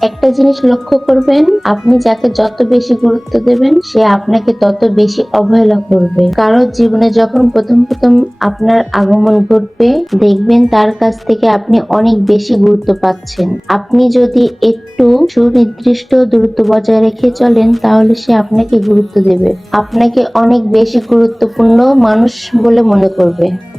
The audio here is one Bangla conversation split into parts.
একটা জিনিস লক্ষ্য করবেন, আপনি যাকে যত বেশি গুরুত্ব দেবেন, সে আপনাকে তত বেশি অবহেলা করবে। কারোর জীবনে যখন প্রথম প্রথম আপনার আগমন ঘটবে, দেখবেন তার কাছ থেকে আপনি অনেক বেশি গুরুত্ব পাচ্ছেন। আপনি যদি একটু সুনির্দিষ্ট দূরত্ব বজায় রেখে চলেন, তাহলে সে আপনাকে গুরুত্ব দেবে। আপনাকে অনেক বেশি গুরুত্বপূর্ণ মানুষ বলে মনে করবে।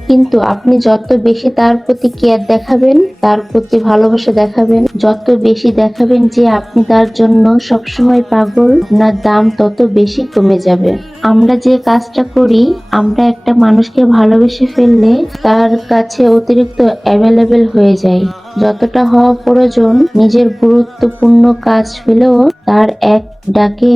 কিন্তু আপনি যত বেশি তার প্রতি কেয়ার দেখাবেন, তার প্রতি ভালোবাসা দেখাবেন, যত বেশি দেখাবেন যে আপনি তার জন্য সবসময় পাগল, আপনার দাম তত বেশি কমে যাবে। আমরা যে কাজটা করি, আমরা একটা মানুষকে ভালোবেসে ফেললে তার কাছে অতিরিক্ত অ্যাভেলেবেল হয়ে যায়। যতটা হওয়া প্রয়োজন, নিজের গুরুত্বপূর্ণ কাজ ফেলেও তার এক ডাকে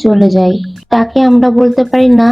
চলে যায়। তাকে আমরা বলতে পারি না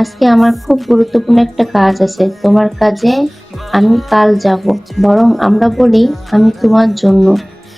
আজকে আমার খুব গুরুত্বপূর্ণ একটা কাজ আছে। তোমার কাজে আমি কাল যাব। বরং আমরা বলি, আমি তোমার জন্য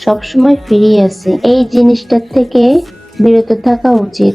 সবসময় ফিরিয়ে আসি। এই জিনিসটার থেকে বিরত থাকা উচিত।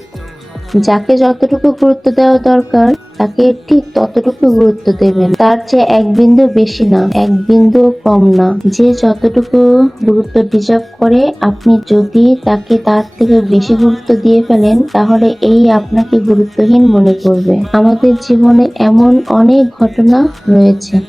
যাকে যতটুকু গুরুত্ব দেওয়া দরকার, তাকে ঠিক ততটুকু গুরুত্ব দেবেন। তার চেয়ে এক বিন্দু বেশি না, এক বিন্দু কম না। যে যতটুকু গুরুত্ব ডিজার্ভ করে, আপনি যদি তাকে তার থেকে বেশি গুরুত্ব দিয়ে ফেলেন, তাহলে এই আপনাকে গুরুত্বহীন মনে করবে। আমাদের জীবনে এমন অনেক ঘটনা রয়েছে।